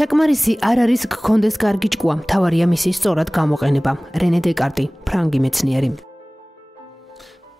საკმარისი არ არის გქონდეს კარგი ჭკუა, თავარია მისი სწორად გამოყენება. რენე დეკარტი, ფრანგი მეცნიერი.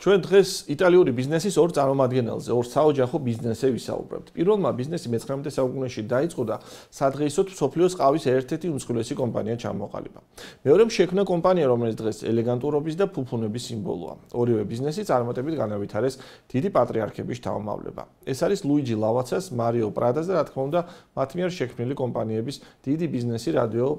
ჩვენ დღეს იტალიური ბიზნესის ორ წარმომადგენელზე, ორ საოჯახო ბიზნესზე ვისაუბრებთ. პირველმა ბიზნესი მე-19 საუკუნეში დაიწყო და სადღეისოდ სოფლიოს ყავის ერთ-ერთი უმსხვილესი კომპანია ჩამოყალიბა. მეორემ შექმნა კომპანია, რომელიც დღეს ელეგანტურობის და ფუფუნების სიმბოლოა. ორივე ბიზნესი წარმატებით განავითარეს დიდი პატრიარქების შთამომავლობა. ეს არის ლუიჯი ლავაცას, მარიო პრადას და რა თქმა უნდა, მათ მიერ შექმნილი კომპანიების დიდი ბიზნესი რადიო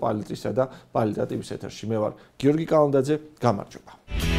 პალიტრისა და პალიტატივის ეთერში. მე ვარ გიორგი კალანდაძე, გამარჯობა.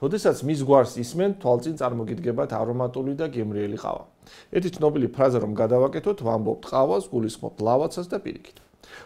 როდესაც მის გვარს ისმენ, თვალწინ წარმოგიდგებათ არომატული და გემრიელი ყავა. ერთი ცნობილი ფრაზა რომ გადავაკეთოთ, ვამბობთ ყავას, გულისხმობთ ლავაცას და პირიქით.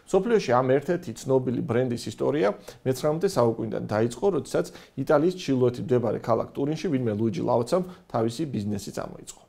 სოფლიოში ამ ერთ-ერთი ცნობილი ბრენდის ისტორია მე-19 საუკუნიდან დაიწყო, როდესაც იტალიის ჩილოეთი მდებარე ქალაქ ტურინში ვინმე ლუიჯი ლავაცამ თავისი ბიზნესი წამოიწყო.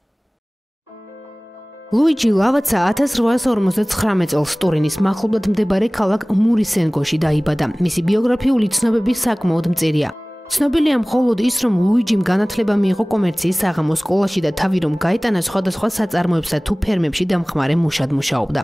ლუიჯი ლავაცა 1859 წელს ტურინის მახლობლად მდებარე ქალაქ მურისენგოში დაიბადა. მისი ბიოგრაფიული ცნობები საკმაოდ მწირია. ცნობილია მხოლოდ ის, რომ ლუიჯიმ განათლება მიიღო კომერციის საღამო სკოლაში და თავი რომ გაეტანა სხვადასხვა საწარმოებსა თუ ფერმებში დამხმარე მუშად მუშაობდა.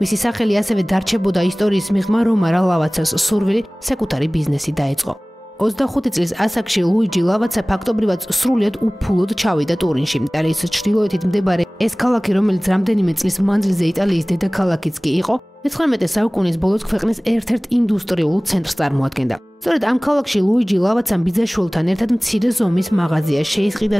მისი სახელი ასევე დარჩებოდა ისტორიის მიღმა, რომ არალავაცას სურვილი საკუთარი ბიზნესი დაეწყო. 25 წლის ასაკში ლუიჯი ლავაცა ფაქტობრივად სრულიად უფულოდ ჩავიდა ტურინში. იტალიის ჩრდილოეთით მდებარე ეს ქალაქი, რომელიც რამდენიმე წლის მანძილზე იტალიის დედაქალაქიც კი იყო, 19 საუკუნის ბოლოს ქვეყნის ერთ-ერთ ინდუსტრიულ ცენტრს წარმოადგენდა. სწორედ ამ ქალაქში ლუიჯი ლავაცამ ბიზნესშულთან ერთად მცირე ზომის მაღაზია შეისყიდა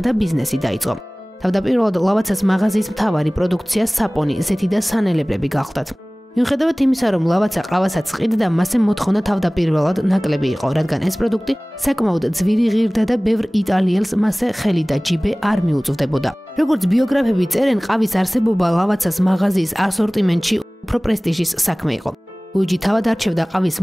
და ბიზნესი დაიწყო. თავდაპირველად ლავაცას მაღაზიის მთავარი პროდუქცია საპონი, ზეთი და სანელებლები გახლდათ. მიუხედავად იმისა, რომ ლავაცა ყავასაც ყიდდა, მასე მოთხოვნა თავდაპირველად ნაკლები იყო, რადგან ეს პროდუქტი საკმაოდ ძვირი ღირდა და ბევრ იტალიელს მასე ხელი და ჯიბე არ მიუწვდებოდა. როგორც ბიოგრაფები წერენ, ყავის არსებობა ლავაცას მაღაზიის ასორტიმენტში უფრო პრესტიჟის საქმე იყო. ლუიჯი თავად არჩევდა ყავის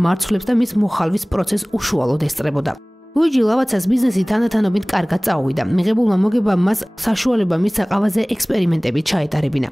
მარცვლებს და მის მოხალვის პროცესს უშუალოდ ესწრებოდა. ლუიჯი ლავაცას ბიზნესი თანათანობით კარგად წაუვიდა. მიღებულმა მოგებამ მას საშუალება მისცა ყავაზე ექსპერიმენტები ჩაეტარებინა.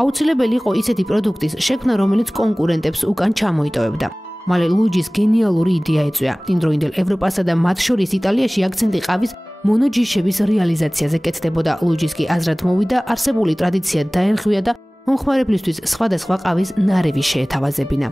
აუცილებელი იყო ისეთი პროდუქტის შექმნა, რომელიც კონკურენტებს უკან ჩამოიტოვებდა. მალე ლუიჯის გენიალური იდეა ეწვია. იმდროინდელ ევროპასა და მათ შორის იტალიაში აქცენტი ყავის მონოჯიშების რეალიზაციაზე კეთდებოდა. ლუიჯის კი აზრად მოვიდა, არსებული ტრადიცია დაერღვია და მომხმარებლისთვის სხვადასხვა ყავის ნარევი შეეთავაზებინა.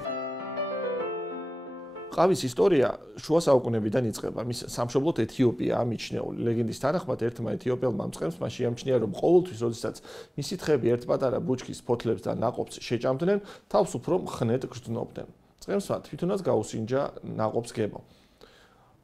ყავის ისტორია შუა საუკუნეებიდან იწყება. მის სამშობლოდ ეთიოპიაა მიჩნეული. ლეგენდის თანახმად ერთმა ეთიოპელმა მწყემს მას შეამჩნია, რომ ყოველთვის, როდესაც მისი თხები ერთ პატარა ბუჩქის ფოთლებს და ნაყოფს შეჭამდნენ, თავს უფრო მხნედ გრძნობდნენ. მწყემსმა თვითონაც გაუსინჯა ნაყოფს გემო,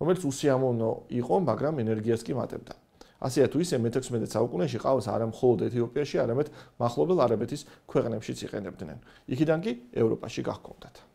რომელიც უსიამოვნო იყო, მაგრამ ენერგიას კი მატებდა. ასეა თუ ისე მე-16 საუკუნეში ყავს არა მხოლოდ ეთიოპიაში, არამედ მახლობელ არაბეთის ქვეყნებშიც იყენებდნენ. იქიდან კი ევროპაში გახკონდათ.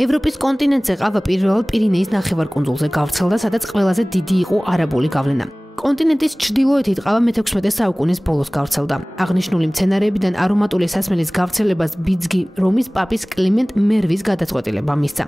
ევროპის კონტინენტზე ყავა პირველად პირინეის ნახევარკუნძულზე გავრცელდა, სადაც ყველაზე დიდი იყო არაბული გავლენა. კონტინენტის ჩრდილოეთით ყავა მე-16 საუკუნის ბოლოს გავრცელდა. აღნიშნული მცენარეებიდან არომატული სასმელის გავრცელებას ბიძგი რომის პაპის კლიმენტ მერვის გადაწყვეტილება მისცა.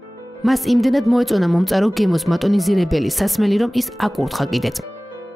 მას იმდენად მოეწონა მომწარო გემოს მატონიზირებელი სასმელი, რომ ის აკურთხა კიდეც.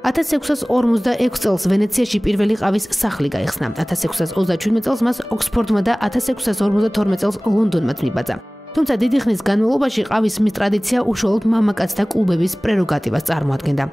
1646 წელს ვენეციაში პირველი ყავის სახლი გაიხსნა. 1637 წელს მას ოქსფორდმა და 1652 წელს ლონდონმა მიბაძა. თუმცა დიდი ხნის განმავლობაში ყავის მის ტრადიცია უშუალოდ მამაკაცთა კლუბების პრეროგატივას წარმოადგენდა.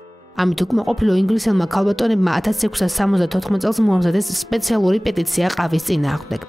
ამით უკმაყოფილო ინგლისელმა ქალბატონებმა 1674 წელს მოამზადეს სპეციალური პეტიცია ყავის წინააღმდეგ.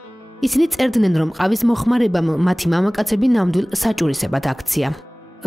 ისინი წერდნენ, რომ ყავის მოხმარებამ მათი მამაკაცები ნამდვილ საჭურისებად აქცია.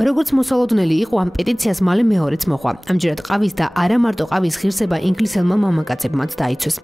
როგორც მოსალოდნელი იყო ამ პეტიციას მალე მეორეც მოხვა. ამჯერად ყავის და არა მარტო ყავის ღირსება ინგლისელმა მამაკაცებმაც დაიცვეს.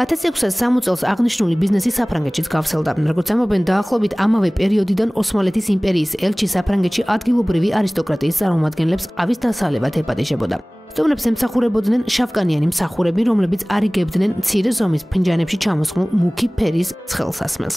1660 წელს აღნიშნული ბიზნესი საფრანგეთშიც გავსელდა. როგორც ამობენ, დაახლოებით ამავე პერიოდიდან ოსმალეთის იმპერიის ელჩი საფრანგეთში ადგილობრივი არისტოკრატიის წარმომადგენლებს ყავის დასალებად ეპატიჟებოდა. სტუმრებს ემსახურებოდნენ შავკანიანი მსახურები, რომლებიც არიგებდნენ მცირე ზომის ფინჯანებში ჩამოსხმულ მუქი ფერის ცხელსასმელს.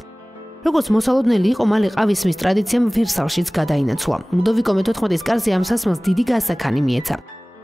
როგორც მოსალოდნელი იყო, მალე ყავის მის ტრადიციამ ვერსალშიც გადაინაცვლა. ლუდოვიკო მე-14-ის კარზე ამ სასმელს დიდი გასაქანი მიეცა.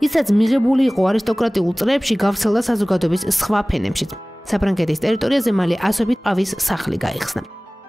ისაც მიღებული იყო არისტოკრატიულ წრეებში გავსელდა საზოგადოების სხვა ფენებშიც. საფრანგეთის ტერიტორიაზე მალე ასობით ყავის სახლი გაიხსნა.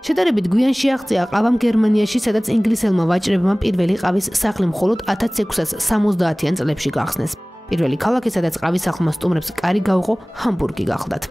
შედარებით გვიან შეაღწია ყავამ გერმანიაში, სადაც ინგლისელმა ვაჭრებმა პირველი ყავის სახლი მხოლოდ 1670-იან წლებში გახსნეს. პირველი ქალაქი, სადაც ყავის სახლმა სტუმრებს კარი გაუღო, ჰამბურგი გახლდათ.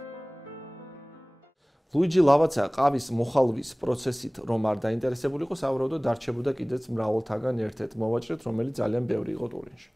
ლუიჯი ლავაცა ყავის მოხალვის პროცესით რომ არ დაინტერესებულიყო, საუბრობდა დარჩებოდა კიდეც მრავალთაგან ერთ-ერთ მოვაჭრეთ, რომელიც ძალიან ბევრი იყო ტურინში.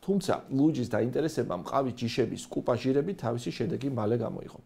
თუმცა ლუიჯის დაინტერესებამ ყავის ჯიშების კუპაჟირები თავისი შედეგი მალე გამოიღო.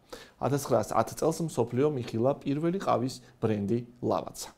1910 წელს მსოფლიო მიხილა პირველი ყავის ბრენდი ლავაცა.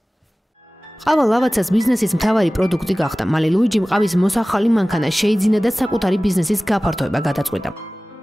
ყავა ლავაცას ბიზნესის მთავარი პროდუქტი გახდა. მალე ლუიჯიმ ყავის მოსახალი მანქანა შეიძინა და საკუთარი ბიზნესის გაფართოება გადაწყვიტა.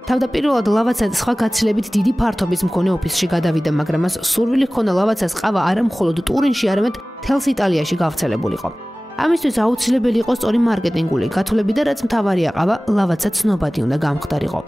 თავდაპირველად ლავაცა სხვა გაცილებით დიდი ფართობის მქონე ოფისში გადავიდა, მაგრამ მას სურვილი ჰქონდა ლავაცას ყავა არა მხოლოდ ტურინში, არამედ თელს იტალიაში გავრცელებულიყო. ამისთვის აუცილებელი იყო სწორი მარკეტინგული გათვლები და რაც მთავარია ყავა, ლავაცა ცნობადი უნდა გამხდარიყო.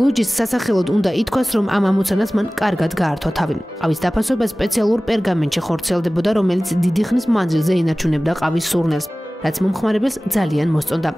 ლუჯის სასახელოდ უნდა ითქვას, რომ ამ ამოცანას მან კარგად გაართვა თავი. ყავის დაფასება სპეციალურ პერგამენტში ხორციელდებოდა, რომელიც დიდი ხნის მანძილზე ინარჩუნებდა ყავის სურნელს, რაც მომხმარებელს ძალიან მოსწონდა.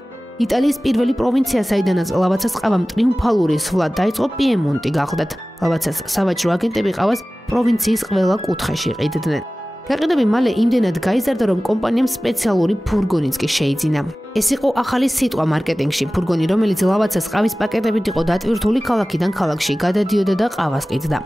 იტალიის პირველი პროვინცია, საიდანაც ლავაცას ყავამ ტრიუმფალური სვლა დაიწყო პიემონტი გახლდათ. ლავაცას სავაჭრო აგენტები ყავას პროვინციის ყველა კუთხეში ყიდდნენ. გაყიდები მალე იმდენად გაიზარდა, რომ კომპანიამ სპეციალური ფურგონიც კი შეიძინა. ეს იყო ახალი სიტყვა მარკეტინგში, ფურგონი, რომელიც ლავაცას ყავის პაკეტებით იყო დატვირთული ქალაქიდან ქალაქში, გადადიოდა და ყავას ყიდდა.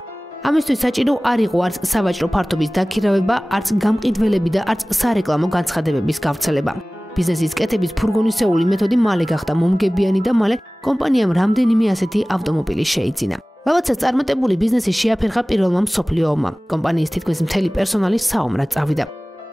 ამისთვის საჭირო არ იყო არც სავაჭრო ფართობის დაქირავება, არც გამყიდველები და არც სარეკლამო განცხადებების გავრცელება. ბიზნესის კეთების ფურგონისეული მეთოდი მალე გახდა მომგებიანი და მალე კომპანიამ რამდენიმე ასეთი ავტომობილი შეიძინა. რაღაცა წარმატებული ბიზნესი შეაფერხა პირველმა მსოფლიო ომმა. კომპანიის თითქმის მთელი პერსონალი საომრად წავიდა.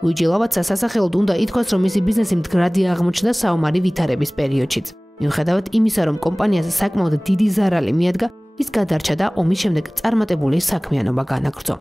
უიჯი ლავაცა სასახელოდ უნდა ითქვას, რომ მისი ბიზნესი მდგრადი აღმოჩნდა საომარი ვითარების პერიოდშიც. მიუხედავად იმისა, რომ კომპანიას საკმაოდ დიდი ზარალი მიადგა, ის გადარჩა და ომის შემდეგ წარმატებული საქმიანობა განაგრძო.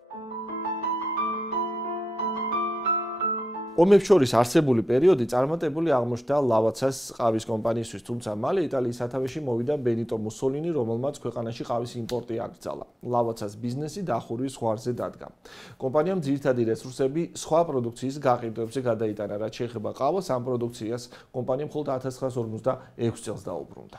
ომებს შორის არსებული პერიოდი წარმატებული აღმოჩნდა ლავაცას ყავის კომპანიისთვის, თუმცა მალე იტალიის სათავეში მოვიდა ბენიტო მუსოლინი, რომელმაც ქვეყანაში ყავის იმპორტი აკრძალა. ლავაცას ბიზნესი დახურვის ზღვარზე დადგა. კომპანიამ ძირითადი რესურსები სხვა პროდუქციის გაყიდვებზე გადაიტანა, რაც შეეხება ყავას, ამ პროდუქციას კომპანიამ მხოლოდ 1956 წელს დაუბრუნდა.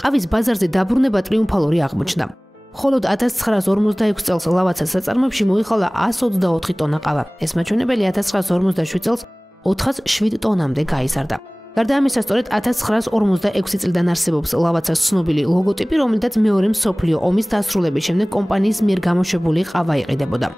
ყავის ბაზარზე დაბრუნება ტრიუმფალური აღმოჩნდა. მხოლოდ 1946 წელს ლავაცას საწარმოებში მოიხალა 124 ტონა ყავა. ეს მაჩვენებელი 1947 წელს 407 ტონამდე გაიზარდა. გარდა ამისა, სწორედ 1946 წლიდან არსებობს ლავაცას ცნობილი ლოგოტიპი, რომელთაც მეორე მსოფლიო ომის დასრულების შემდეგ კომპანიის მიერ გამოშვებული ყავა იყიდებოდა.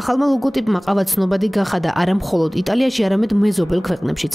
ახალმა ლოგოტიპმა ყავა ცნობადი გახადა არა მხოლოდ იტალიაში, არამედ მეზობელ ქვეყნებშიც.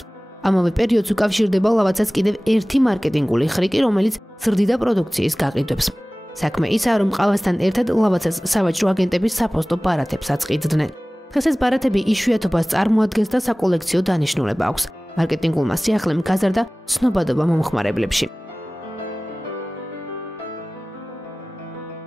ამავე პერიოდს უკავშირდება ლავაცას კიდევ ერთი მარკეტინგული ხრიკი, რომელიც ზრდიდა პროდუქციის გაყიდვებს. საქმე ისაა, რომ ყავასთან ერთად ლავაცას სავაჭრო აგენტების საფოსტო ბარათებს აწყიდნენ. დღეს ეს ბარათები იშვიათობას წარმოადგენს და საკოლექციო დანიშნულება აქვს. მარკეტინგულმა სიახლემ გაზარდა ცნობადობა მომხმარებლებში.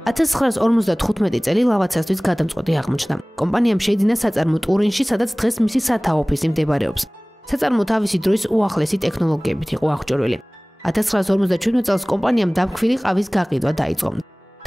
1955 წელი ლავაცასთვის გადამწყვეტი აღმოჩნდა. კომპანიამ შეიძინა საწარმო ტურინში, სადაც დღეს მისი სათავო ოფისი მდებარეობს. საწარმო თავისი დროის უახლესი ტექნოლოგიებით იყო აღჭურვილი. 1957 წელს კომპანიამ დაფქვილი ყავის გაყიდვა დაიწყო.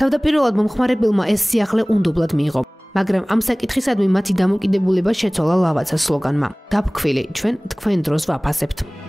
თავდაპირველად მომხმარებელმა ეს სიახლე უნდობლად მიიღო, მაგრამ ამ საკითხისადმი მათი დამოკიდებულება შეცვალა ლავაცას სლოგანმა: დაფქვილი, ჩვენ თქვენ დროს ვაფასებთ.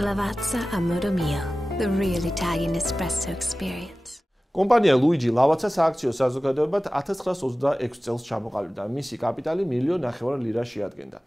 Lavazza Amore Mio, the real Italian espresso experience. კომპანია ლუიჯი ლავაცას სააქციო საზოგადოებად 1926 წელს ჩამოყალიბდა. მისი კაპიტალი მილიონ ნახევარ ლირას შეადგენდა.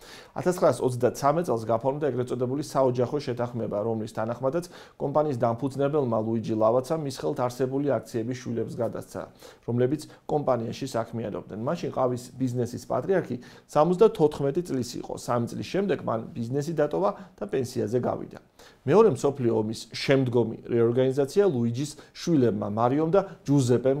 1933 წელს გაფორმდა ეგრეთ წოდებული საოჯახო შეთანხმება, რომლის თანახმადაც კომპანიის დამფუძნებელმა ლუიჯი ლავაცამ მის ხელთ არსებული აქციების შვილებს გადასცა, რომლებიც კომპანიაში საქმიანობდნენ. მაშინ ყავის ბიზნესის პატრიარქი 74 წლის იყო. 3 წლის შემდეგ მან ბიზნესი დატოვა და პენსიაზე გავიდა. მეორე მსოფლიო ომის შემდგომი რეორგანიზაცია ლუიჯის შვილებმა მარიომ და ჯუზეპემ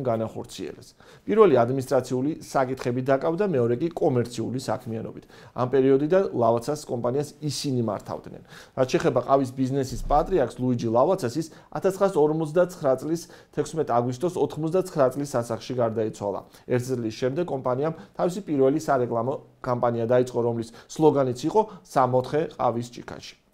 განახორციელეს. პირველი ადმინისტრაციული საკითხები დაკავდა, მეორე კი კომერციული საქმიანობით. ამ პერიოდიდან ლავაცას კომპანიას ისინი მართავდნენ. რაც შეეხება ყავის ბიზნესის პატრიარქს ლუიჯი ლავაცას ის 1959 წლის 16 აგვისტოს 99 წლის სასახში გარდაიცვალა. ერთ წლის შემდეგ კომპანიამ თავისი პირველი სარეკლამო კამპანია დაიწყო, რომლის სლოგანიც იყო 64 ყავის ჭიქაში.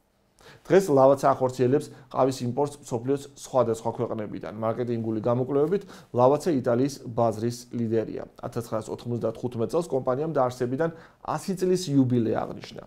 დღეს ლავაცა ახორციელებს ყავის იმპორტს მსოფლიოს სხვადასხვა ქვეყნებიდან. მარკეტინგული გამოკვლევებით ლავაცა იტალიის ბაზრის ლიდერია. 1995 წელს კომპანიამ დაარსებიდან 100 წლის იუბილე აღნიშნა.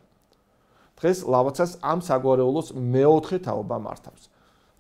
დღეს ლავაცას ამ საგვარეულოს მეოთხე თაობა მართავს.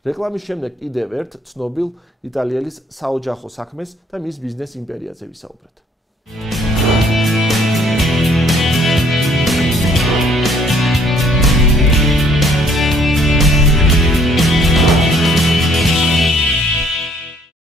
რეკლამის შემდეგ კიდევ ერთ ცნობილ იტალიელის საოჯახო საქმეს და მის ბიზნეს იმპერიაზე ვისაუბრეთ.